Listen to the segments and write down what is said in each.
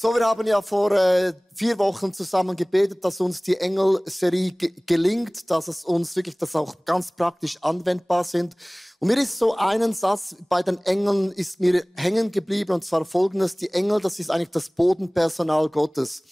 So, wir haben ja vor äh, vier Wochen zusammen gebetet, dass uns die Engel-Serie gelingt, dass es uns wirklich, dass auch ganz praktisch anwendbar sind. Und mir ist so einen Satz bei den Engeln ist mir hängen geblieben und zwar folgendes: Die Engel, das ist eigentlich das Bodenpersonal Gottes.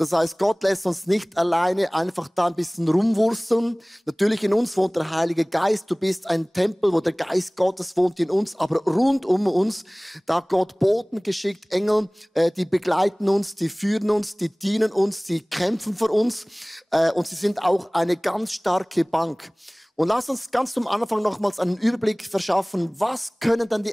Das heißt, Gott lässt uns nicht alleine einfach da ein bisschen rumwurzeln. Natürlich in uns wohnt der Heilige Geist. Du bist ein Tempel, wo der Geist Gottes wohnt in uns. Aber rund um uns, da hat Gott Boten geschickt, Engel, äh, die begleiten uns, die führen uns, die dienen uns, die kämpfen für uns. Äh, und sie sind auch eine ganz starke Bank. Und lass uns ganz zum Anfang nochmals einen Überblick verschaffen. Was können dann die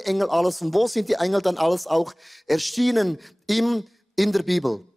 Engel alles und wo sind die Engel dann alles auch erschienen im, in der Bibel?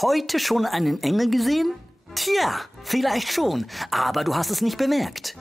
Heute schon einen Engel gesehen? Tja, vielleicht schon, aber du hast es nicht bemerkt.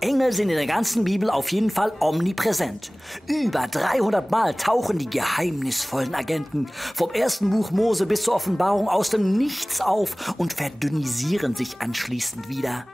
Engel sind in der ganzen Bibel auf jeden Fall omnipräsent. Über 300 Mal tauchen die geheimnisvollen Agenten vom ersten Buch Mose bis zur Offenbarung aus dem Nichts auf und verdünnisieren sich anschließend wieder.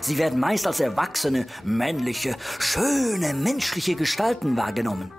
Sie werden meist als erwachsene, männliche, schöne, menschliche Gestalten wahrgenommen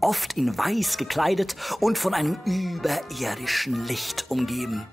oft in weiß gekleidet und von einem überirdischen Licht umgeben.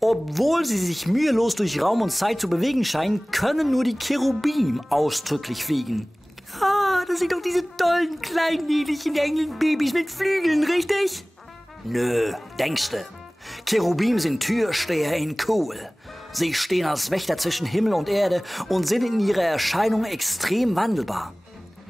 Obwohl sie sich mühelos durch Raum und Zeit zu bewegen scheinen, können nur die Cherubim ausdrücklich fliegen. Ah, das sind doch diese tollen kleinen niedlichen Engelbabys mit Flügeln, richtig? Nö, denkste. Cherubim sind Türsteher in Cool. Sie stehen als Wächter zwischen Himmel und Erde und sind in ihrer Erscheinung extrem wandelbar.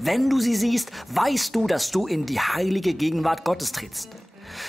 Wenn du sie siehst, weißt du, dass du in die heilige Gegenwart Gottes trittst.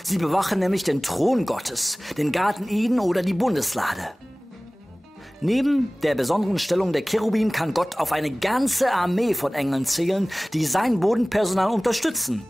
Sie bewachen nämlich den Thron Gottes, den Garten Eden oder die Bundeslade. Neben der besonderen Stellung der Cherubim kann Gott auf eine ganze Armee von Engeln zählen, die sein Bodenpersonal unterstützen.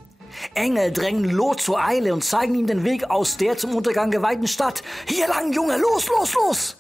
Engel drängen Lot zur Eile und zeigen ihm den Weg aus der zum Untergang geweihten Stadt. Hier lang, Junge, los, los, los!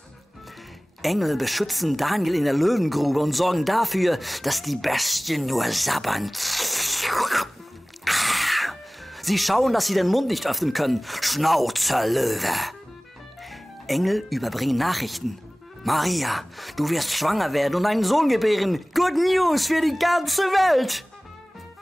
Engel beschützen Daniel in der Löwengrube und sorgen dafür, dass die Bestien nur sabbern. Sie schauen, dass sie den Mund nicht öffnen können. Schnauzerlöwe. Engel überbringen Nachrichten. Maria, du wirst schwanger werden und einen Sohn gebären. Good News für die ganze Welt.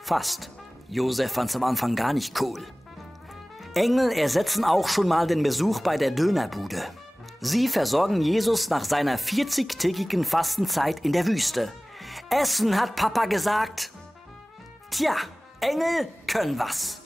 Fast. Josef fand's am Anfang gar nicht cool. Engel ersetzen auch schon mal den Besuch bei der Dönerbude. Sie versorgen Jesus nach seiner 40-tägigen Fastenzeit in der Wüste. Essen hat Papa gesagt. Tja, Engel können was.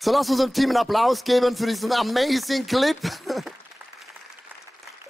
So lass unserem Team einen Applaus geben für diesen amazing Clip.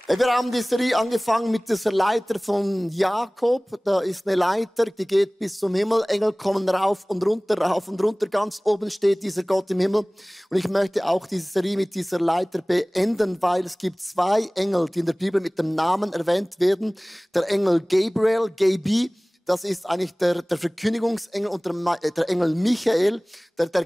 Wir haben die Serie angefangen mit dieser Leiter von Jakob. Da ist eine Leiter, die geht bis zum Himmel. Engel kommen rauf und runter, rauf und runter. Ganz oben steht dieser Gott im Himmel. Und ich möchte auch diese Serie mit dieser Leiter beenden, weil es gibt zwei Engel, die in der Bibel mit dem Namen erwähnt werden. Der Engel Gabriel, Gaby, das ist eigentlich der, der Verkündigungsengel und der, äh, der, Engel Michael, der, der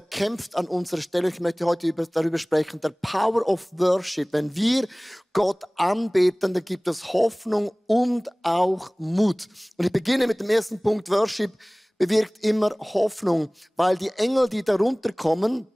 kämpft an unserer Stelle. Ich möchte heute über, darüber sprechen. Der Power of Worship. Wenn wir Gott anbeten, dann gibt es Hoffnung und auch Mut. Und ich beginne mit dem ersten Punkt. Worship bewirkt immer Hoffnung, weil die Engel, die darunter kommen,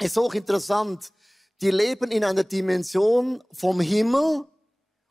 ist auch interessant. Die leben in einer Dimension vom Himmel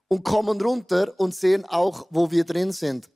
und kommen runter und sehen auch, wo wir drin sind.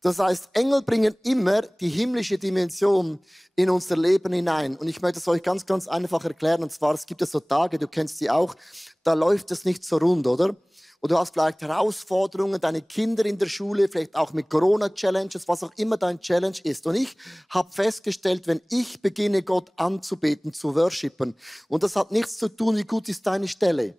Das heißt, Engel bringen immer die himmlische Dimension in unser Leben hinein. Und ich möchte es euch ganz, ganz einfach erklären. Und zwar, es gibt ja so Tage, du kennst sie auch, da läuft es nicht so rund, oder? Und du hast vielleicht Herausforderungen, deine Kinder in der Schule, vielleicht auch mit Corona-Challenges, was auch immer dein Challenge ist. Und ich habe festgestellt, wenn ich beginne, Gott anzubeten, zu worshipen, und das hat nichts zu tun, wie gut ist deine Stelle,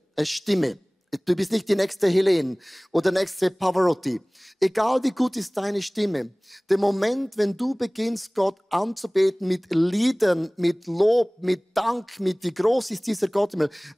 es Stimme. Du bist nicht die nächste Helene oder nächste Pavarotti. Egal wie gut ist deine Stimme, der Moment, wenn du beginnst, Gott anzubeten mit Liedern, mit Lob, mit Dank, mit wie groß ist dieser Gott,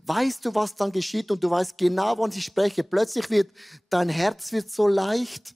weißt du, was dann geschieht und du weißt genau, wann ich spreche. Plötzlich wird dein Herz wird so leicht.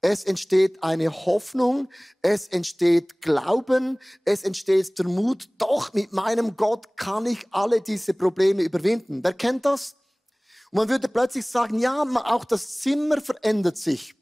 Es entsteht eine Hoffnung, es entsteht Glauben, es entsteht der Mut, doch mit meinem Gott kann ich alle diese Probleme überwinden. Wer kennt das? Und man würde plötzlich sagen, ja, auch das Zimmer verändert sich.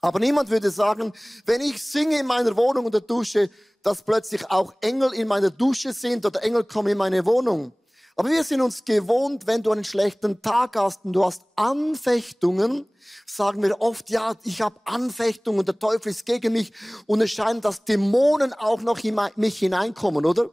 Aber niemand würde sagen, wenn ich singe in meiner Wohnung unter Dusche, dass plötzlich auch Engel in meiner Dusche sind oder Engel kommen in meine Wohnung. Aber wir sind uns gewohnt, wenn du einen schlechten Tag hast und du hast Anfechtungen, sagen wir oft, ja, ich habe Anfechtungen, der Teufel ist gegen mich und es scheint, dass Dämonen auch noch in mich hineinkommen, oder?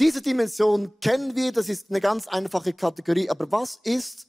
Diese Dimension kennen wir, das ist eine ganz einfache Kategorie. Aber was ist,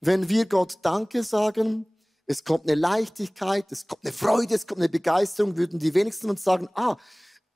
wenn wir Gott Danke sagen? Es kommt eine Leichtigkeit, es kommt eine Freude, es kommt eine Begeisterung, würden die wenigsten uns sagen, ah,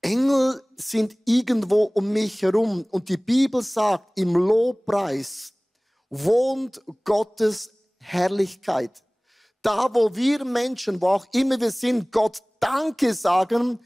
Engel sind irgendwo um mich herum. Und die Bibel sagt, im Lobpreis wohnt Gottes Herrlichkeit. Da, wo wir Menschen, wo auch immer wir sind, Gott Danke sagen,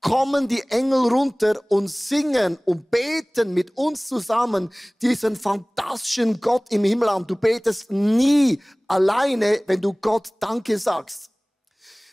kommen die Engel runter und singen und beten mit uns zusammen diesen fantastischen Gott im Himmel an. Du betest nie alleine, wenn du Gott Danke sagst.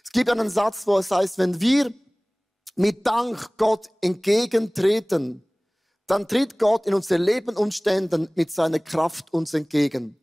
Es gibt einen Satz, wo es heißt, wenn wir mit Dank Gott entgegentreten, dann tritt Gott in unsere Lebensumständen mit seiner Kraft uns entgegen.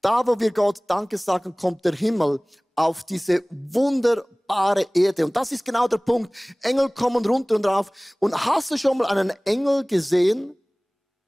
Da, wo wir Gott Danke sagen, kommt der Himmel auf diese wunderbare Erde. Und das ist genau der Punkt. Engel kommen runter und rauf. Und hast du schon mal einen Engel gesehen,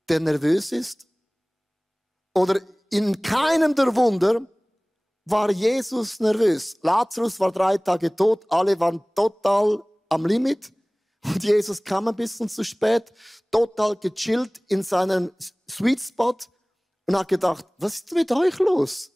der nervös ist? Oder in keinem der Wunder war Jesus nervös. Lazarus war drei Tage tot, alle waren total am Limit. Und Jesus kam ein bisschen zu spät, total gechillt in seinem Sweet Spot und hat gedacht, was ist mit euch los?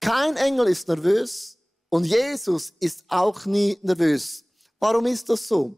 Kein Engel ist nervös und Jesus ist auch nie nervös. Warum ist das so?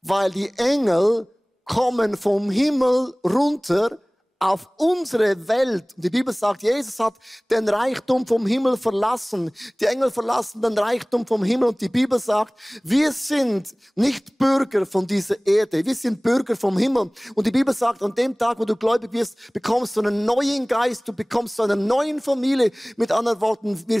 Weil die Engel kommen vom Himmel runter auf unsere Welt. Und die Bibel sagt, Jesus hat den Reichtum vom Himmel verlassen. Die Engel verlassen den Reichtum vom Himmel. Und die Bibel sagt, wir sind nicht Bürger von dieser Erde. Wir sind Bürger vom Himmel. Und die Bibel sagt, an dem Tag, wo du gläubig wirst, bekommst du einen neuen Geist. Du bekommst so eine neue Familie. Mit anderen Worten, wir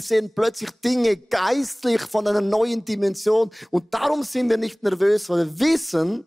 sehen plötzlich Dinge geistlich von einer neuen Dimension. Und darum sind wir nicht nervös, weil wir wissen,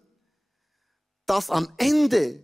dass am Ende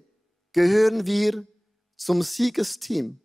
gehören wir zum Siegesteam.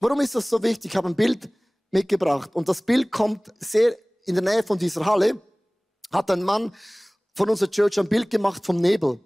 Warum ist das so wichtig? Ich habe ein Bild mitgebracht und das Bild kommt sehr in der Nähe von dieser Halle. Hat ein Mann von unserer Church ein Bild gemacht vom Nebel.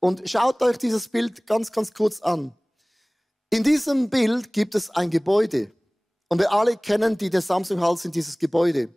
Und schaut euch dieses Bild ganz, ganz kurz an. In diesem Bild gibt es ein Gebäude. Und wir alle kennen, die der Samsung Hall sind, dieses Gebäude.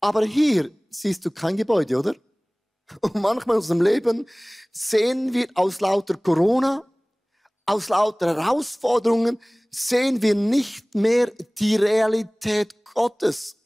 Aber hier siehst du kein Gebäude, oder? Und manchmal in unserem Leben sehen wir aus lauter Corona, aus lauter Herausforderungen sehen wir nicht mehr die Realität Gottes.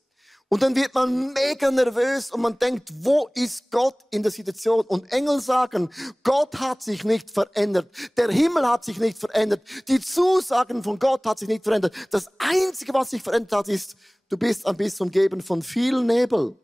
Und dann wird man mega nervös und man denkt, wo ist Gott in der Situation? Und Engel sagen, Gott hat sich nicht verändert. Der Himmel hat sich nicht verändert. Die Zusagen von Gott hat sich nicht verändert. Das Einzige, was sich verändert hat, ist, du bist ein bisschen umgeben von viel Nebel.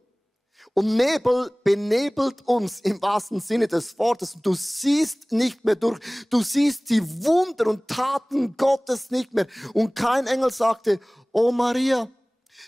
Und Nebel benebelt uns im wahrsten Sinne des Wortes. Du siehst nicht mehr durch. Du siehst die Wunder und Taten Gottes nicht mehr. Und kein Engel sagte, oh Maria,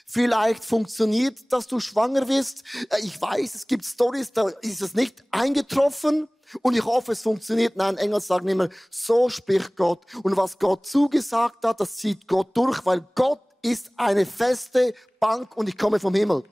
Vielleicht funktioniert, dass du schwanger wirst. Äh, ich weiß, es gibt Stories, da ist es nicht eingetroffen. Und ich hoffe, es funktioniert. Nein, Engel sagen immer, so spricht Gott. Und was Gott zugesagt hat, das zieht Gott durch, weil Gott ist eine feste Bank und ich komme vom Himmel.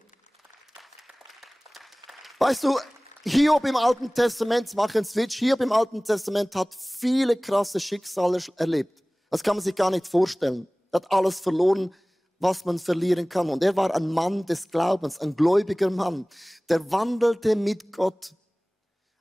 Weißt du, Hiob im Alten Testament, ich mache einen Switch, Hiob im Alten Testament hat viele krasse Schicksale erlebt. Das kann man sich gar nicht vorstellen. Er hat alles verloren, was man verlieren kann. Und er war ein Mann des Glaubens, ein gläubiger Mann, der wandelte mit Gott.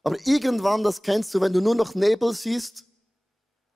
Aber irgendwann, das kennst du, wenn du nur noch Nebel siehst,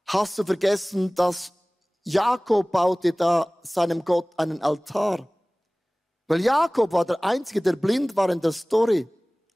hast du vergessen, dass Jakob baute da seinem Gott einen Altar. Weil Jakob war der Einzige, der blind war in der Story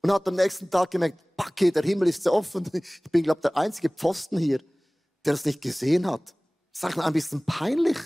und hat am nächsten Tag gemerkt, Backe, der Himmel ist so offen. Ich bin, glaube der einzige Pfosten hier, der es nicht gesehen hat. Sag mal, ein bisschen peinlich.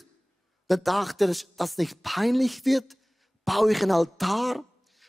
Dann dachte er, dass nicht peinlich wird, baue ich einen Altar.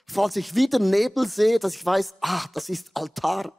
Falls ich wieder Nebel sehe, dass ich weiß, ach, das ist Altar.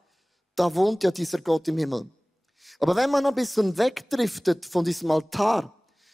Da wohnt ja dieser Gott im Himmel. Aber wenn man ein bisschen wegdriftet von diesem Altar,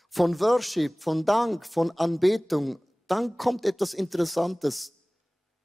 von Worship, von Dank, von Anbetung, dann kommt etwas Interessantes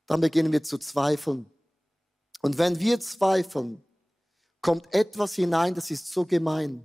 dann beginnen wir zu zweifeln. Und wenn wir zweifeln, kommt etwas hinein, das ist so gemein,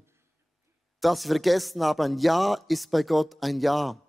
dass wir vergessen haben, ein Ja ist bei Gott ein Ja.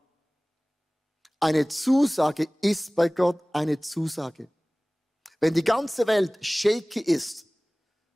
Eine Zusage ist bei Gott eine Zusage. Wenn die ganze Welt shaky ist,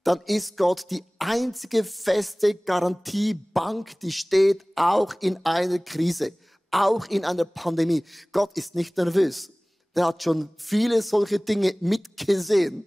dann ist Gott die einzige feste Garantiebank, die steht auch in einer Krise, auch in einer Pandemie. Gott ist nicht nervös. Der hat schon viele solche Dinge mitgesehen.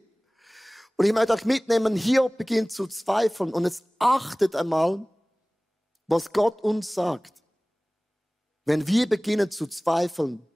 Und ich möchte euch mitnehmen, Hiob beginnt zu zweifeln und jetzt achtet einmal, was Gott uns sagt. Wenn wir beginnen zu zweifeln,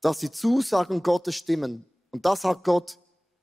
dass die Zusagen Gottes stimmen. Und das hat Gott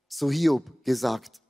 zu Hiob gesagt.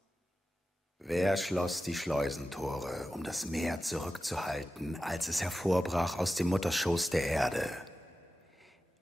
Wer schloss die Schleusentore, um das Meer zurückzuhalten, als es hervorbrach aus dem Mutterschoß der Erde?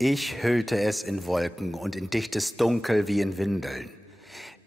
Ich hüllte es in Wolken und in dichtes Dunkel wie in Windeln.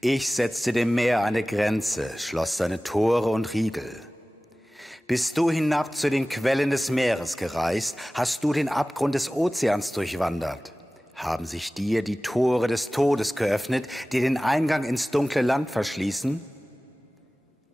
Ich setzte dem Meer eine Grenze, schloss seine Tore und Riegel. Bist du hinab zu den Quellen des Meeres gereist, hast du den Abgrund des Ozeans durchwandert. Haben sich dir die Tore des Todes geöffnet, die den Eingang ins dunkle Land verschließen?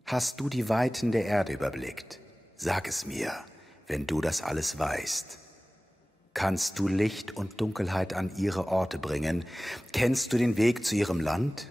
Hast du die Weiten der Erde überblickt? Sag es mir, wenn du das alles weißt. Kannst du Licht und Dunkelheit an ihre Orte bringen? Kennst du den Weg zu ihrem Land?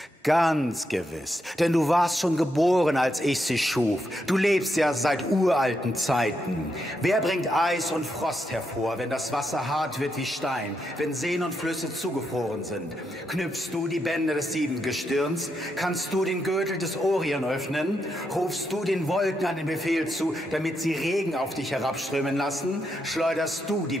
Ganz gewiss, denn du warst schon geboren, als ich sie schuf. Du lebst ja seit uralten Zeiten. Wer bringt Eis und Frost hervor, wenn das Wasser hart wird wie Stein, wenn Seen und Flüsse zugefroren sind? Knüpfst du die Bänder des Siebengestirns? Kannst du den Gürtel des Orion öffnen? Rufst du den Wolken an den Befehl zu, damit sie Regen auf dich herabströmen lassen? Schleuderst du die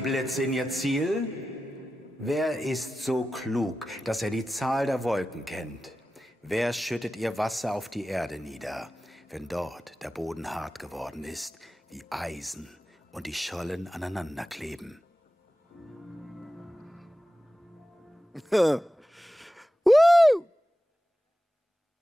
Blitze in ihr Ziel? Wer ist so klug, dass er die Zahl der Wolken kennt? Wer schüttet ihr Wasser auf die Erde nieder, wenn dort der Boden hart geworden ist, wie Eisen und die Schollen aneinander kleben?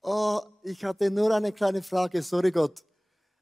oh, ich hatte nur eine kleine Frage, sorry Gott.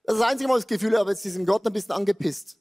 Das, ist das einzige Mal das Gefühl, ich habe jetzt diesen Gott ein bisschen angepisst.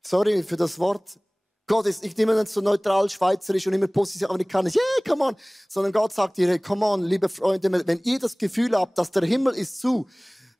Sorry für das Wort. Gott ist nicht immer so neutral, schweizerisch und immer positiv amerikanisch, yeah, come on. Sondern Gott sagt dir, hey, come on, liebe Freunde, wenn ihr das Gefühl habt, dass der Himmel ist zu,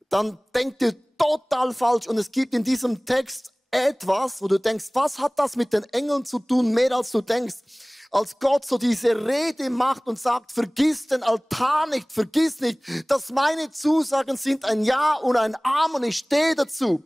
dann denkt ihr total falsch. Und es gibt in diesem Text etwas, wo du denkst, was hat das mit den Engeln zu tun, mehr als du denkst. Als Gott so diese Rede macht und sagt, vergiss den Altar nicht, vergiss nicht, dass meine Zusagen sind ein Ja und ein Amen, ich stehe dazu.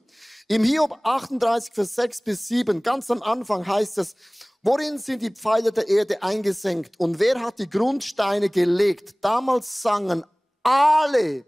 Im Hiob 38, Vers 6 bis 7, ganz am Anfang heißt es, worin sind die Pfeile der Erde eingesenkt und wer hat die Grundsteine gelegt? Damals sangen alle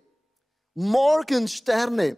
Morgensterne,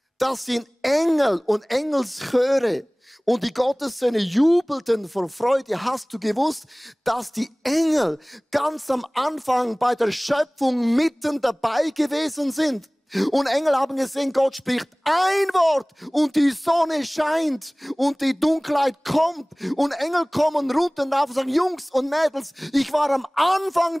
das sind Engel und Engelschöre. Und die Gottessöhne jubelten vor Freude. Hast du gewusst, dass die Engel ganz am Anfang bei der Schöpfung mitten dabei gewesen sind? Und Engel haben gesehen, Gott spricht ein Wort und die Sonne scheint und die Dunkelheit kommt und Engel kommen runter und sagen, Jungs und Mädels, ich war am Anfang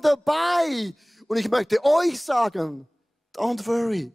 dabei und ich möchte euch sagen, don't worry,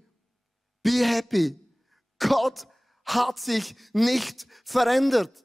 be happy. Gott hat sich nicht verändert.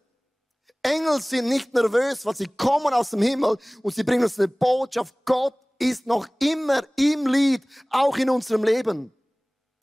Engel sind nicht nervös, weil sie kommen aus dem Himmel und sie bringen uns eine Botschaft. Gott ist noch immer im Lied, auch in unserem Leben.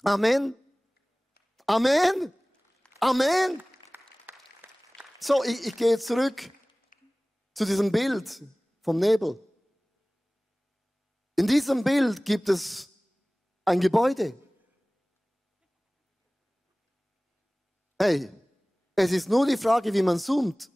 Amen. Amen. Amen. So, ich, ich gehe zurück zu diesem Bild vom Nebel. In diesem Bild gibt es ein Gebäude. Hey, es ist nur die Frage, wie man zoomt.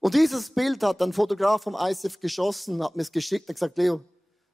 Und dieses Bild hat ein Fotograf vom ISF geschossen, hat mir es geschickt und gesagt, Leo,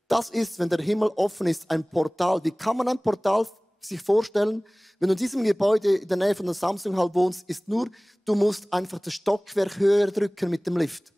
das ist, wenn der Himmel offen ist, ein Portal. Wie kann man ein Portal sich vorstellen, wenn du in diesem Gebäude in der Nähe von der Samsung Hall wohnst, ist nur, du musst einfach das Stockwerk höher drücken mit dem Lift.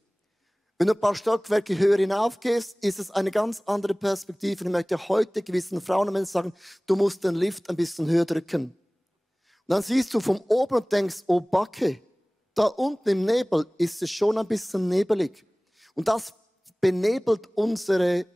Wenn du ein paar Stockwerke höher hinaufgehst, ist es eine ganz andere Perspektive. Ich möchte heute gewissen Frauen und Männern sagen, du musst den Lift ein bisschen höher drücken. Und dann siehst du von oben und denkst, oh Backe, da unten im Nebel ist es schon ein bisschen nebelig. Und das benebelt unsere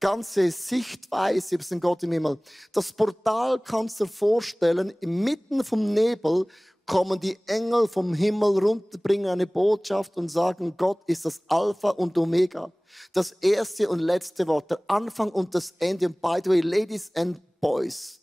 ganze Sichtweise über den Gott im Himmel. Das Portal kannst du dir vorstellen, inmitten vom Nebel kommen die Engel vom Himmel runter, bringen eine Botschaft und sagen, Gott ist das Alpha und Omega. Das erste und letzte Wort, der Anfang und das Ende. Und by the way, Ladies and Boys,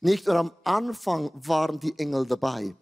nicht nur am Anfang waren die Engel dabei.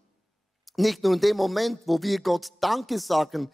Nicht nur in dem Moment, wo wir Gott Danke sagen,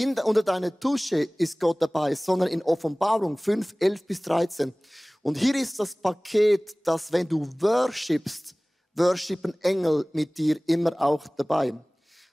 in, unter deiner Tusche ist Gott dabei, sondern in Offenbarung 5, 11 bis 13. Und hier ist das Paket, dass wenn du worshipst, worshipen Engel mit dir immer auch dabei.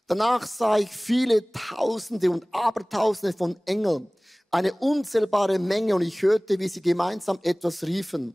Danach sah ich viele Tausende und Abertausende von Engeln, eine unzählbare Menge, und ich hörte, wie sie gemeinsam etwas riefen.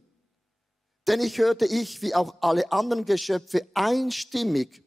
Denn ich hörte ich, wie auch alle anderen Geschöpfe, einstimmig,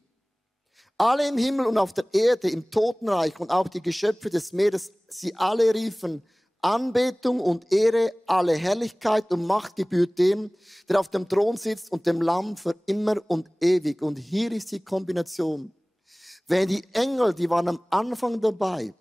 alle im Himmel und auf der Erde, im Totenreich und auch die Geschöpfe des Meeres, sie alle riefen, Anbetung und Ehre, alle Herrlichkeit und Macht gebührt dem, der auf dem Thron sitzt und dem Lamm für immer und ewig. Und hier ist die Kombination. Wenn die Engel, die waren am Anfang dabei,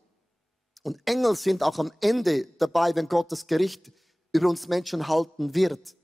und Engel sind auch am Ende dabei, wenn Gott das Gericht über uns Menschen halten wird.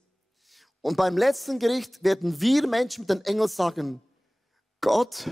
Und beim letzten Gericht werden wir Menschen mit den Engeln sagen, Gott,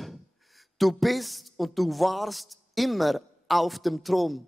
du bist und du warst immer auf dem Thron.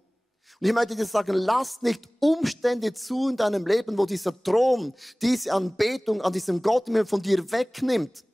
Und ich möchte dir sagen, lass nicht Umstände zu in deinem Leben, wo dieser Thron, diese Anbetung an diesem Gott von dir wegnimmt.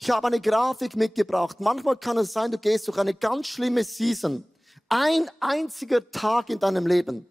Ich habe eine Grafik mitgebracht. Manchmal kann es sein, du gehst durch eine ganz schlimme Season. Ein einziger Tag in deinem Leben.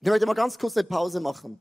Ich möchte mal ganz kurz eine Pause machen.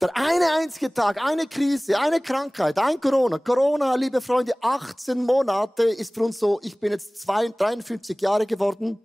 Der eine einzige Tag, eine Krise, eine Krankheit, ein Corona. Corona, liebe Freunde, 18 Monate ist für uns so, ich bin jetzt 53 Jahre geworden.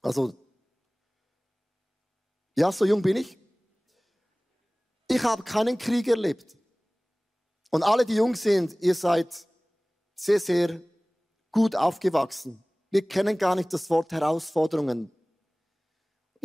Also, ja, so jung bin ich. Ich habe keinen Krieg erlebt. Und alle, die jung sind, ihr seid sehr, sehr gut aufgewachsen. Wir kennen gar nicht das Wort Herausforderungen.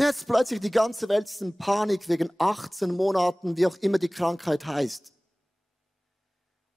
Und jetzt plötzlich die ganze Welt ist in Panik wegen 18 Monaten, wie auch immer die Krankheit heißt.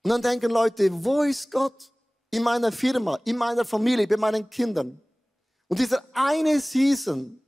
Und dann denken Leute, wo ist Gott? In meiner Firma, in meiner Familie, bei meinen Kindern. Und dieser eine Season,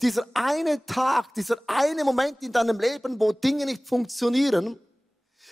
dieser eine Tag, dieser eine Moment in deinem Leben, wo Dinge nicht funktionieren,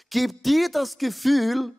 gibt dir das Gefühl,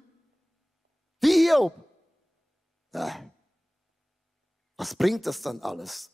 wie Hiob. Was bringt das dann alles?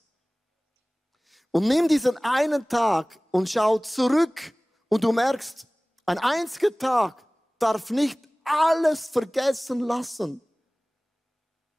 Und nimm diesen einen Tag und schau zurück und du merkst, ein einziger Tag darf nicht alles vergessen lassen,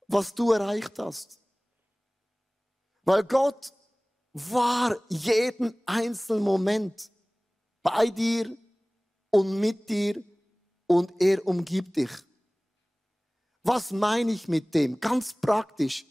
was du erreicht hast. Weil Gott war jeden einzelnen Moment bei dir und mit dir und er umgibt dich. Was meine ich mit dem? Ganz praktisch.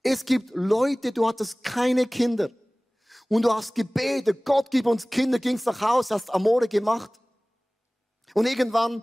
Es gibt Leute, du hattest keine Kinder. Und du hast gebetet, Gott gib uns Kinder, gingst nach Hause, hast Amore gemacht. Und irgendwann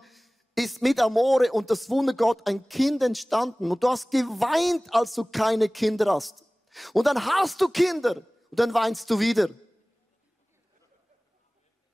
ist mit Amore und das Wunder Gott ein Kind entstanden. Und du hast geweint, als du keine Kinder hast. Und dann hast du Kinder und dann weinst du wieder.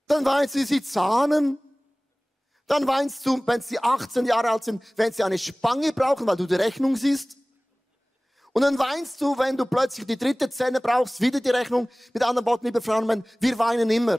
Dann weinst du, sie zahnen. Dann weinst du, wenn sie 18 Jahre alt sind, wenn sie eine Spange brauchen, weil du die Rechnung siehst. Und dann weinst du, wenn du plötzlich die dritte Zähne brauchst, wieder die Rechnung. Mit anderen Worten, liebe Frauen, wir weinen immer.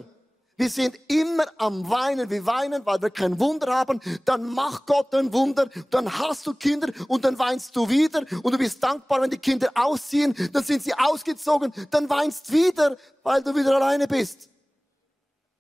Wir sind immer am Weinen. Wir weinen, weil wir kein Wunder haben. Dann macht Gott ein Wunder. Dann hast du Kinder und dann weinst du wieder. Und du bist dankbar, wenn die Kinder ausziehen. Dann sind sie ausgezogen. Dann weinst wieder, weil du wieder alleine bist.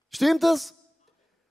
Stimmt das?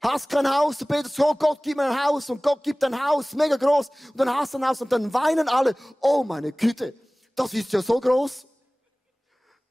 Hast kein Haus, du betest, oh Gott, gib mir ein Haus und Gott gibt ein Haus, mega groß. Und dann hast du ein Haus und dann weinen alle, oh meine Güte, das ist ja so groß.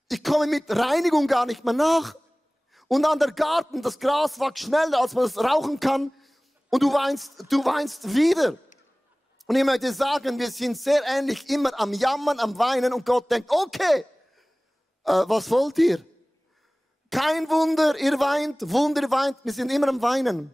Ich komme mit Reinigung gar nicht mehr nach. Und an der Garten, das Gras wächst schneller, als man es rauchen kann. Und du weinst, du weinst wieder. Und ich möchte sagen, wir sind sehr ähnlich immer am Jammern, am Weinen und Gott denkt, okay, äh, was wollt ihr? Kein Wunder, ihr weint, Wunder, ihr weint, wir sind immer am Weinen.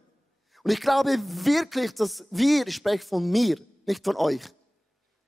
Und ich glaube wirklich, dass wir, ich spreche von mir, nicht von euch,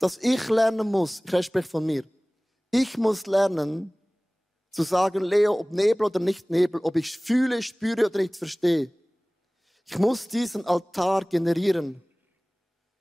dass ich lernen muss, ich spreche von mir, ich muss lernen zu sagen, Leo, ob Nebel oder nicht Nebel, ob ich fühle, spüre oder nicht verstehe. Ich muss diesen Altar generieren.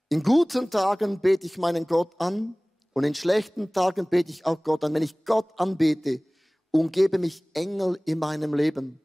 In guten Tagen bete ich meinen Gott an und in schlechten Tagen bete ich auch Gott an. Wenn ich Gott anbete, umgebe mich Engel in meinem Leben.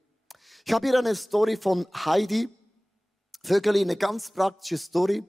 Ich habe hier eine Story von Heidi Vögeli, eine ganz praktische Story.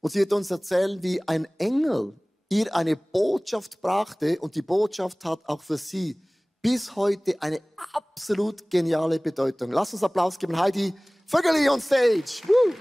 Und sie wird uns erzählen, wie ein Engel ihr eine Botschaft brachte und die Botschaft hat auch für sie bis heute eine absolut geniale Bedeutung. Lass uns Applaus geben, Heidi Vögeli on stage. Woo.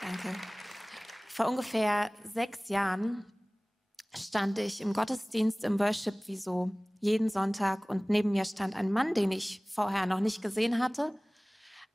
Danke. Vor ungefähr sechs Jahren stand ich im Gottesdienst im Worship wie so jeden Sonntag und neben mir stand ein Mann, den ich vorher noch nicht gesehen hatte,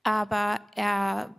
aber er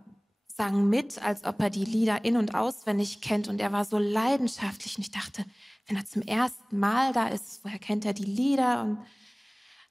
sang mit, als ob er die Lieder in und auswendig kennt. Und er war so leidenschaftlich. Und ich dachte, wenn er zum ersten Mal da ist, woher kennt er die Lieder? Und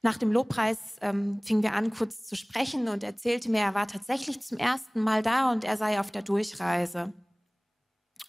nach dem Lobpreis ähm, fingen wir an, kurz zu sprechen. Und erzählte mir, er war tatsächlich zum ersten Mal da und er sei auf der Durchreise.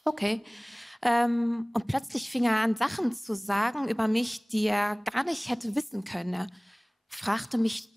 Okay, ähm, und plötzlich fing er an, Sachen zu sagen über mich, die er gar nicht hätte wissen können. Er fragte mich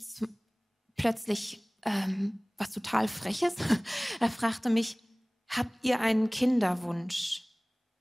plötzlich ähm, was total Freches. er fragte mich, habt ihr einen Kinderwunsch?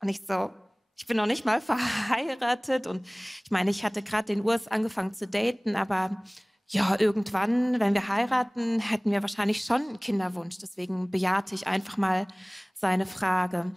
Und ich so, ich bin noch nicht mal verheiratet und ich meine, ich hatte gerade den Urs angefangen zu daten, aber ja, irgendwann, wenn wir heiraten, hätten wir wahrscheinlich schon einen Kinderwunsch. Deswegen bejahte ich einfach mal seine Frage.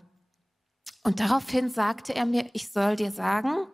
Und daraufhin sagte er mir, ich soll dir sagen,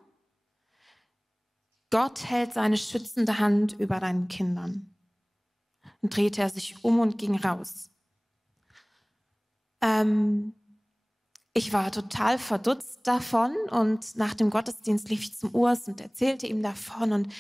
Gott hält seine schützende Hand über deinen Kindern. Und drehte er sich um und ging raus. Ähm, ich war total verdutzt davon und nach dem Gottesdienst lief ich zum Urs und erzählte ihm davon und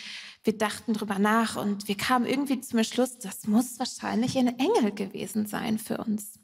wir dachten drüber nach und wir kamen irgendwie zum Schluss, das muss wahrscheinlich ein Engel gewesen sein für uns.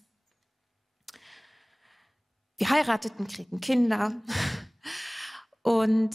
Wir heirateten, kriegten Kinder. Und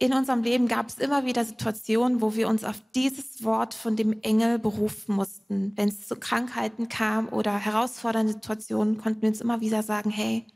in unserem Leben gab es immer wieder Situationen, wo wir uns auf dieses Wort von dem Engel berufen mussten. Wenn es zu Krankheiten kam oder herausfordernde Situationen, konnten wir uns immer wieder sagen, hey,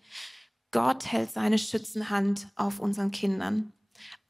Gott hält seine Schützenhand auf unseren Kindern.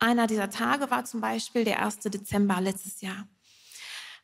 Einer dieser Tage war zum Beispiel der 1. Dezember letztes Jahr.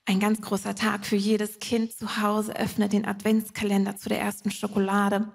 Ein ganz großer Tag für jedes Kind zu Hause, öffnet den Adventskalender zu der ersten Schokolade.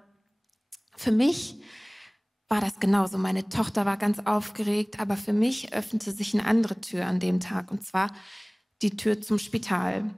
Für mich war das genauso. Meine Tochter war ganz aufgeregt, aber für mich öffnete sich eine andere Tür an dem Tag, und zwar die Tür zum Spital.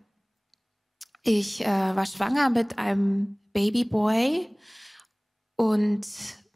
Ich äh, war schwanger mit einem Babyboy und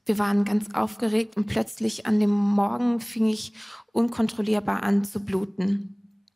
wir waren ganz aufgeregt und plötzlich an dem Morgen fing ich unkontrollierbar an zu bluten.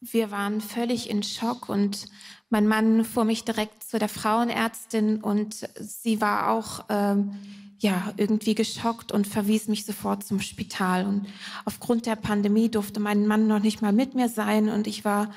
Wir waren völlig in Schock und mein Mann fuhr mich direkt zu der Frauenärztin und sie war auch ähm, ja irgendwie geschockt und verwies mich sofort zum Spital. Und aufgrund der Pandemie durfte mein Mann noch nicht mal mit mir sein und ich war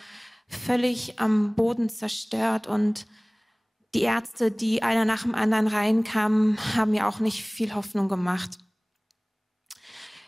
völlig am Boden zerstört und die Ärzte, die einer nach dem anderen reinkamen, haben mir auch nicht viel Hoffnung gemacht.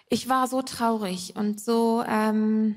Ich war so traurig und so ähm,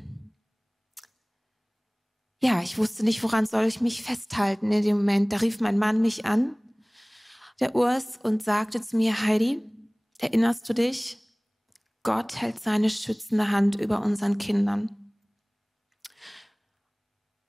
ja, ich wusste nicht, woran soll ich mich festhalten in dem Moment. Da rief mein Mann mich an, der Urs, und sagte zu mir, Heidi, erinnerst du dich? Gott hält seine schützende Hand über unseren Kindern.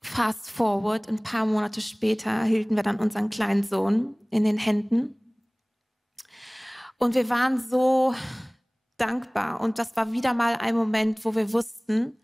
Fast forward, ein paar Monate später hielten wir dann unseren kleinen Sohn in den Händen. Und wir waren so dankbar. Und das war wieder mal ein Moment, wo wir wussten,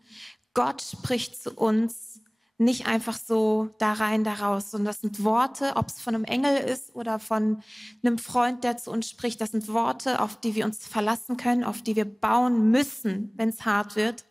Gott spricht zu uns nicht einfach so da rein, da raus, sondern das sind Worte, ob es von einem Engel ist oder von einem Freund, der zu uns spricht, das sind Worte, auf die wir uns verlassen können, auf die wir bauen müssen, wenn es hart wird.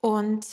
Und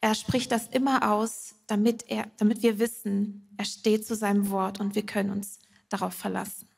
er spricht das immer aus, damit, er, damit wir wissen, er steht zu seinem Wort und wir können uns darauf verlassen.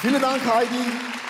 Vielen Dank, Heidi.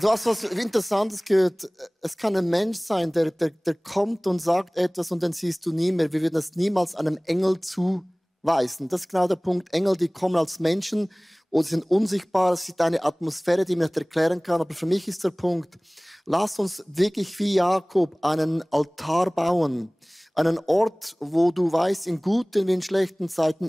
Du hast was Interessantes gehört. Es kann ein Mensch sein, der, der, der kommt und sagt etwas und dann siehst du nie mehr. Wir würden das niemals einem Engel zuweisen. Das ist genau der Punkt. Engel, die kommen als Menschen und sind unsichtbar. Es ist eine Atmosphäre, die man nicht erklären kann. Aber für mich ist der Punkt, lass uns wirklich wie Jakob einen Altar bauen. Einen Ort, wo du weißt, in guten wie in schlechten Zeiten,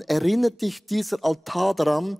erinnert dich dieser Altar daran,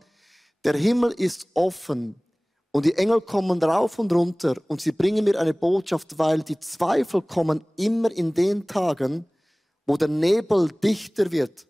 der Himmel ist offen. Und die Engel kommen rauf und runter und sie bringen mir eine Botschaft, weil die Zweifel kommen immer in den Tagen, wo der Nebel dichter wird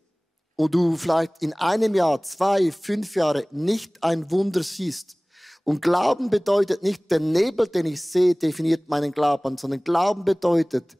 und du vielleicht in einem Jahr, zwei, fünf Jahre nicht ein Wunder siehst. Und Glauben bedeutet nicht, der Nebel, den ich sehe, definiert meinen Glauben, sondern Glauben bedeutet,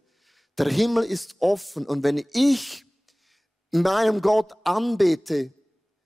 der Himmel ist offen und wenn ich meinem Gott anbete,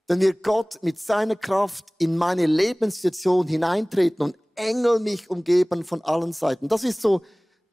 dann wird Gott mit seiner Kraft in meine Lebenssituation hineintreten und Engel mich umgeben von allen Seiten. Das ist so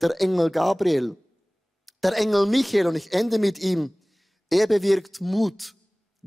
der Engel Gabriel. Der Engel Michael, und ich ende mit ihm, er bewirkt Mut.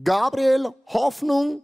Gabriel Hoffnung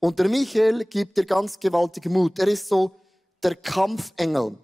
und der Michael gibt dir ganz gewaltigen Mut. Er ist so der Kampfengel.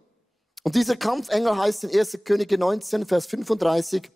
Und dieser Kampfengel heißt in 1. Könige 19, Vers 35,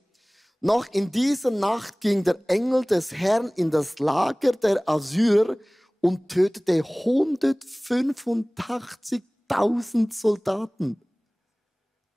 noch in dieser Nacht ging der Engel des Herrn in das Lager der Assyrer und tötete 185.000 Soldaten.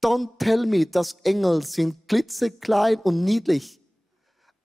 Don't tell me, dass Engel sind klitzeklein und niedlich.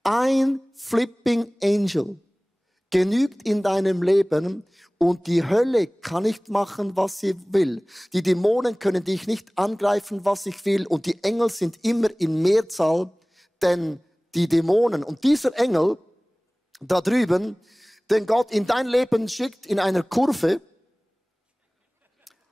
Ein flipping Angel genügt in deinem Leben und die Hölle kann nicht machen, was sie will. Die Dämonen können dich nicht angreifen, was ich will. Und die Engel sind immer in Mehrzahl, denn die Dämonen und dieser Engel da drüben, den Gott in dein Leben schickt in einer Kurve,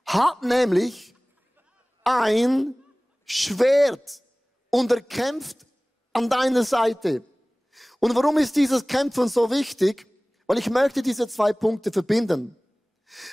hat nämlich ein Schwert und er kämpft an deiner Seite. Und warum ist dieses Kämpfen so wichtig? Weil ich möchte diese zwei Punkte verbinden.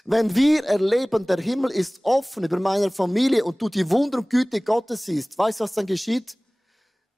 Wenn wir erleben, der Himmel ist offen über meiner Familie und du die Wunder und Güte Gottes siehst, weißt du, was dann geschieht?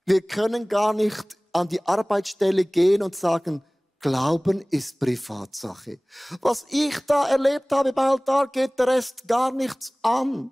Wir können gar nicht an die Arbeitsstelle gehen und sagen, Glauben ist Privatsache. Was ich da erlebt habe bei Altar, geht der Rest gar nichts an.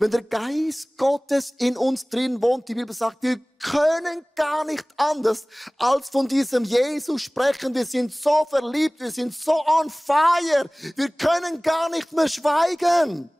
Wenn der Geist Gottes in uns drin wohnt, die Bibel sagt, wir können gar nicht anders als von diesem Jesus sprechen. Wir sind so verliebt, wir sind so on fire. Wir können gar nicht mehr schweigen.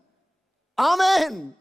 Amen.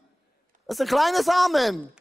Das ist ein kleines Amen.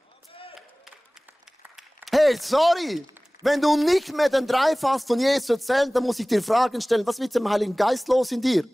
Hey, sorry. Wenn du nicht mehr den Dreifast von Jesus erzählst, dann muss ich dir Fragen stellen. Was ist mit dem Heiligen Geist los in dir?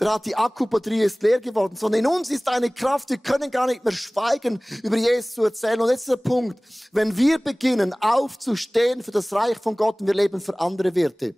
Der hat die Akkubatterie ist leer geworden, sondern in uns ist eine Kraft, wir können gar nicht mehr schweigen, über Jesus zu erzählen. Und jetzt ist der Punkt, wenn wir beginnen aufzustehen für das Reich von Gott und wir leben für andere Werte,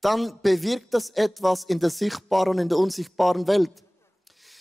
dann bewirkt das etwas in der sichtbaren und in der unsichtbaren Welt.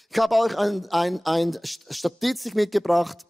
Ich habe euch ein, ein, ein Statistik mitgebracht,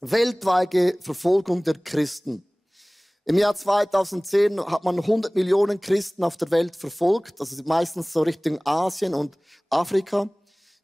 weltweite Verfolgung der Christen. Im Jahr 2010 hat man 100 Millionen Christen auf der Welt verfolgt, also meistens so Richtung Asien und Afrika.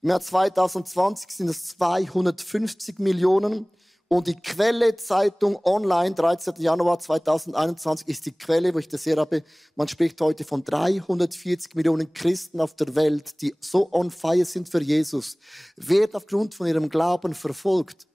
Im Jahr 2020 sind es 250 Millionen. Und die Quelle Zeitung Online, 13. Januar 2021, ist die Quelle, wo ich das hier habe. Man spricht heute von 340 Millionen Christen auf der Welt, die so on fire sind für Jesus, werden aufgrund von ihrem Glauben verfolgt.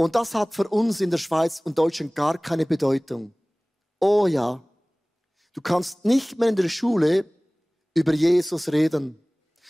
Und das hat für uns in der Schweiz und Deutschland gar keine Bedeutung. Oh ja, du kannst nicht mehr in der Schule über Jesus reden.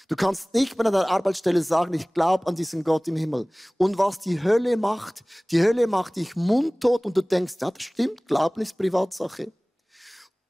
Du kannst nicht mehr an der Arbeitsstelle sagen, ich glaube an diesen Gott im Himmel. Und was die Hölle macht, die Hölle macht dich mundtot und du denkst, ja, das stimmt, Glauben ist Privatsache.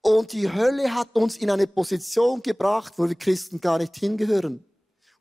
Und die Hölle hat uns in eine Position gebracht, wo wir Christen gar nicht hingehören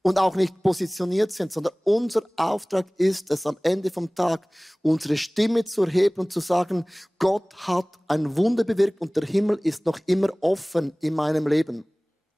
und auch nicht positioniert sind, sondern unser Auftrag ist es, am Ende vom Tag unsere Stimme zu erheben und zu sagen, Gott hat ein Wunder bewirkt und der Himmel ist noch immer offen in meinem Leben.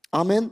Amen.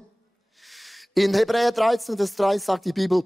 In Hebräer 13, Vers 3 sagt die Bibel,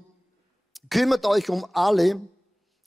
kümmert euch um alle,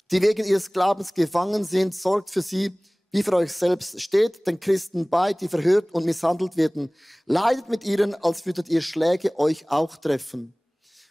die wegen ihres Glaubens gefangen sind, sorgt für sie, wie für euch selbst steht den Christen bei, die verhört und misshandelt werden. Leidet mit ihnen, als würdet ihr Schläge euch auch treffen.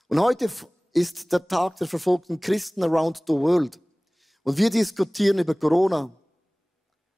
Und heute ist der Tag der verfolgten Christen around the world. Und wir diskutieren über Corona.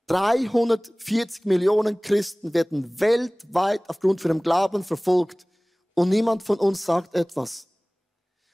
340 Millionen Christen werden weltweit aufgrund von ihrem Glauben verfolgt und niemand von uns sagt etwas.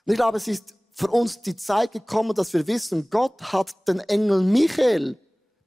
Und ich glaube, es ist für uns die Zeit gekommen, dass wir wissen, Gott hat den Engel Michael,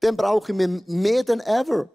den brauchen wir mehr denn ever,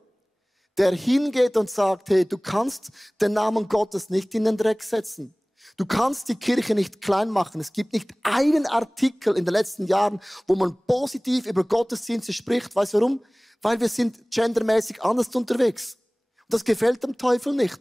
der hingeht und sagt, hey, du kannst den Namen Gottes nicht in den Dreck setzen. Du kannst die Kirche nicht klein machen. Es gibt nicht einen Artikel in den letzten Jahren, wo man positiv über Gottesdienste spricht. Weißt du warum? Weil wir sind gendermäßig anders unterwegs. Und das gefällt dem Teufel nicht.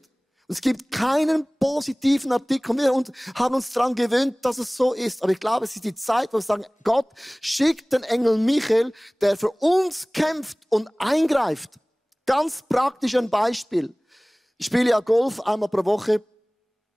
Und es gibt keinen positiven Artikel. Wir haben uns daran gewöhnt, dass es so ist. Aber ich glaube, es ist die Zeit, wo wir sagen, Gott schickt den Engel Michael, der für uns kämpft und eingreift. Ganz praktisch ein Beispiel. Ich spiele ja Golf einmal pro Woche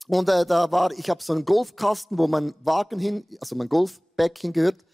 und äh, da war, ich habe so einen Golfkasten, wo mein Wagen hin, also mein Golfback hingehört.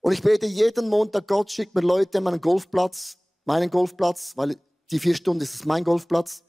Und ich bete jeden Montag, Gott schickt mir Leute an meinen Golfplatz, meinen Golfplatz, weil die vier Stunden ist es mein Golfplatz.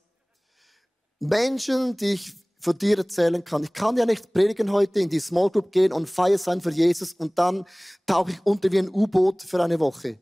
Menschen, die ich von dir erzählen kann. Ich kann ja nicht predigen heute, in die Small Group gehen und feier sein für Jesus und dann tauche ich unter wie ein U-Boot für eine Woche.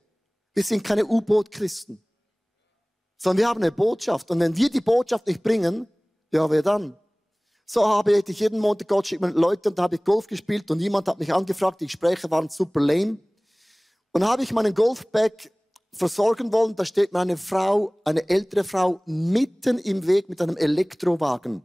Wir sind keine U-Boot-Christen. sondern wir haben eine Botschaft. Und wenn wir die Botschaft nicht bringen, ja, wer dann? So habe ich jeden Montag, Gott schickt mir Leute und da habe ich Golf gespielt und jemand hat mich angefragt, die Gespräche waren super lame. Und habe ich meinen Golfbag versorgen wollen, da steht mir eine Frau, eine ältere Frau, mitten im Weg mit einem Elektrowagen.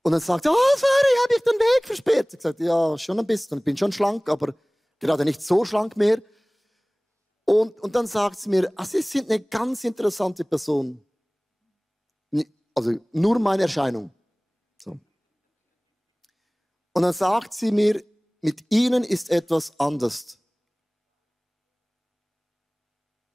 Und dann sagt sie, oh, sorry, habe ich den Weg versperrt. Ich sagte, ja, schon ein bisschen, ich bin schon schlank, aber gerade nicht so schlank mehr. Und, und dann sagt sie mir, ah, Sie sind eine ganz interessante Person. Also nur meine Erscheinung. So. Und dann sagt sie mir, mit Ihnen ist etwas anders.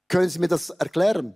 Können Sie mir das erklären?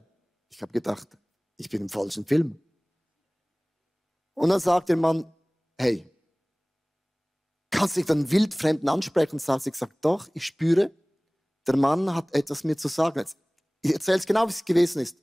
Ich habe gedacht, ich bin im falschen Film. Und dann sagt der Mann, hey, kannst du dich dann wildfremden ansprechen? Sagt sie, ich sage, doch, ich spüre, der Mann hat etwas mir zu sagen. Ich erzähle es genau, wie es gewesen ist.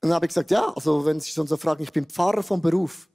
Und dann habe ich gesagt, ja, also wenn Sie schon so fragen, ich bin Pfarrer vom Beruf.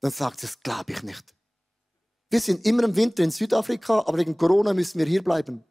Dann sagt sie, das glaube ich nicht. Wir sind immer im Winter in Südafrika, aber wegen Corona müssen wir hier bleiben.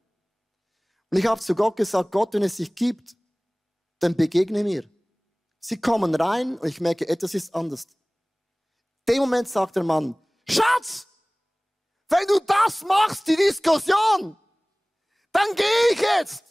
Und ich habe zu Gott gesagt, Gott, wenn es sich gibt, dann begegne mir. Sie kommen rein und ich merke, etwas ist anders. In dem Moment sagt der Mann, Schatz, wenn du das machst, die Diskussion, dann gehe ich jetzt.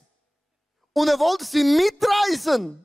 Und er wollte sie mitreisen.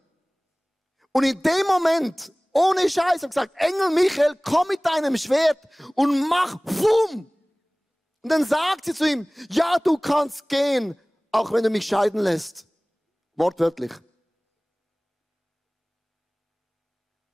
Und in dem Moment, ohne Scheiß, hat gesagt, Engel Michael, komm mit deinem Schwert und mach Fum. Und dann sagt sie zu ihm, ja, du kannst gehen, auch wenn du mich scheiden lässt. Wortwörtlich.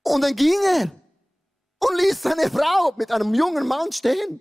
Und dann ging er und ließ seine Frau mit einem jungen Mann stehen.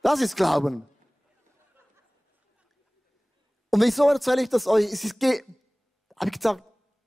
Das ist Glauben. Und wieso erzähle ich das euch? Es ist, habe ich gesagt,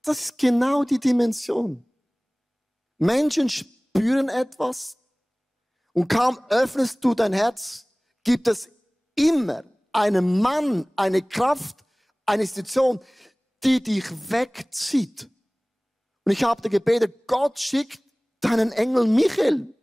das ist genau die Dimension. Menschen spüren etwas und kaum öffnest du dein Herz, gibt es immer einen Mann, eine Kraft, eine Institution, die dich wegzieht. Und ich habe dir gebetet, Gott schickt deinen Engel Michael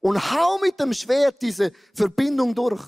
und hau mit dem Schwert diese Verbindung durch.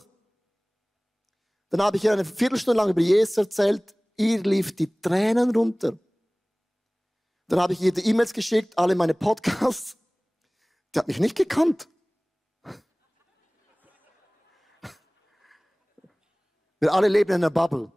Dann habe ich ihr eine Viertelstunde lang über Jesus erzählt. Ihr lief die Tränen runter. Dann habe ich ihr die E-Mails geschickt, alle meine Podcasts. Die hat mich nicht gekannt. Wir alle leben in einer Bubble.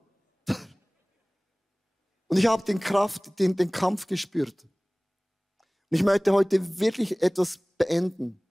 Und ich habe den Kraft, den, den Kampf gespürt. Und ich möchte heute wirklich etwas beenden.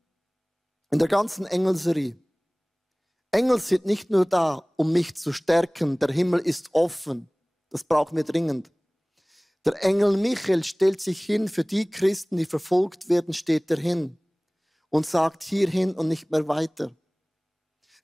In der ganzen Engelserie. Engel sind nicht nur da, um mich zu stärken. Der Himmel ist offen. Das brauchen wir dringend. Der Engel Michael stellt sich hin für die Christen, die verfolgt werden, steht er hin und sagt hierhin und nicht mehr weiter.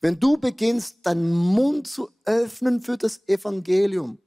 Wenn du beginnst, deinen Mund zu öffnen für das Evangelium,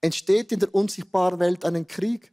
entsteht in der unsichtbaren Welt ein Krieg.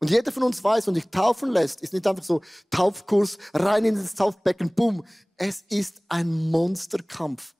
Und jeder von uns weiß, und dich taufen lässt, ist nicht einfach so Taufkurs, rein in das Taufbecken, bumm. Es ist ein Monsterkampf.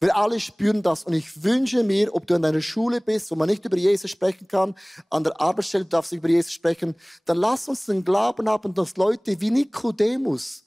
Wir alle spüren das. Und ich wünsche mir, ob du in einer Schule bist, wo man nicht über Jesus sprechen kann, an der Arbeitsstelle darfst du über Jesus sprechen, dann lass uns den Glauben haben, dass Leute wie Nikodemus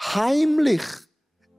heimlich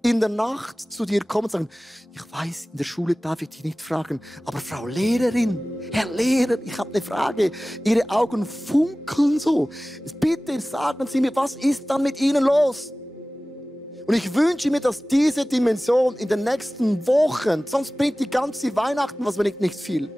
in der Nacht zu dir kommen und sagen, ich weiß, in der Schule darf ich dich nicht fragen, aber Frau Lehrerin, Herr Lehrer, ich habe eine Frage. Ihre Augen funkeln so. Bitte sagen Sie mir, was ist dann mit Ihnen los? Und ich wünsche mir, dass diese Dimension in den nächsten Wochen, sonst bringt die ganze Weihnachten, was wir nicht, nicht viel,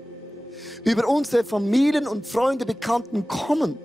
über unsere Familien und Freunde, Bekannten kommen.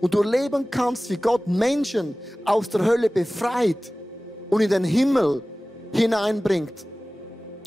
Und du erleben kannst, wie Gott Menschen aus der Hölle befreit und in den Himmel hineinbringt.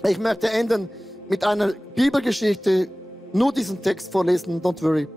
Ich möchte enden mit einer Bibelgeschichte, nur diesen Text vorlesen, don't worry.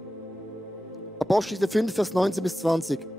Apostelgeschichte 5, Vers 19 bis 20.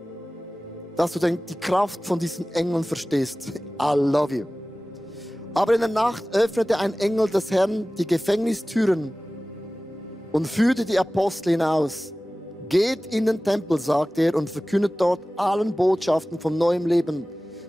Dass du die Kraft von diesen Engeln verstehst. I love you. Aber in der Nacht öffnete ein Engel des Herrn die Gefängnistüren und führte die Apostel hinaus. Geht in den Tempel, sagte er, und verkündet dort allen Botschaften von neuem Leben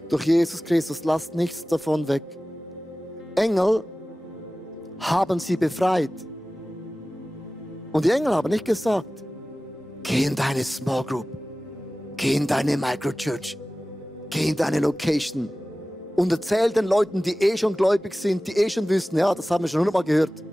durch Jesus Christus. Lasst nichts davon weg. Engel haben sie befreit. Und die Engel haben nicht gesagt, geh in deine Small Group, geh in deine Microchurch, geh in deine Location und erzähl den Leuten, die eh schon gläubig sind, die eh schon wissen, ja, das haben wir schon hundertmal gehört.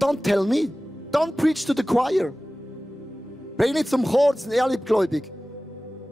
Don't tell me. Don't preach to the choir. Red nicht zum Chor, sind eher liebgläubig.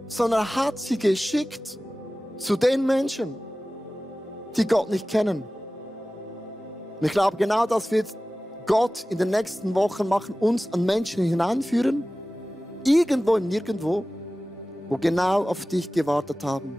Sondern er hat sie geschickt zu den Menschen, die Gott nicht kennen. Und ich glaube, genau das wird Gott in den nächsten Wochen machen, uns an Menschen hineinführen, irgendwo im Nirgendwo, wo genau auf dich gewartet haben.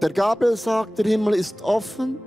Der Gabriel sagt, der Himmel ist offen.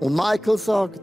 Und Michael sagt,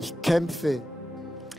ich kämpfe